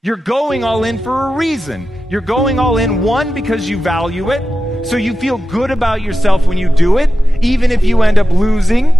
You're going all in for a reason. You're going all in, one, because you value it. So you feel good about yourself when you do it, even if you end up losing.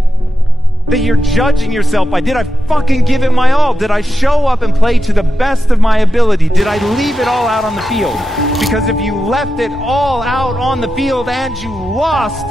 That you're judging yourself by did I fucking give it my all? Did I show up and play to the best of my ability? Did I leave it all out on the field? Because if you left it all out on the field and you lost,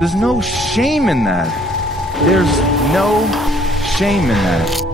there's no shame in that. There's no shame in that.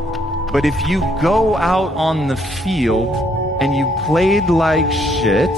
But if you go out on the field and you played like shit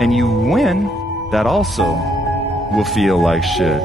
and you win, that also will feel like shit.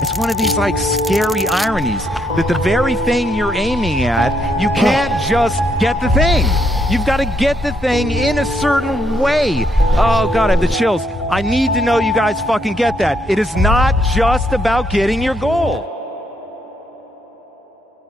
It's one of these like scary ironies that the very thing you're aiming at, you can't just get the thing. You've got to get the thing in a certain way. Oh God, I have the chills. I need to know you guys fucking get that. It is not just about getting your goal.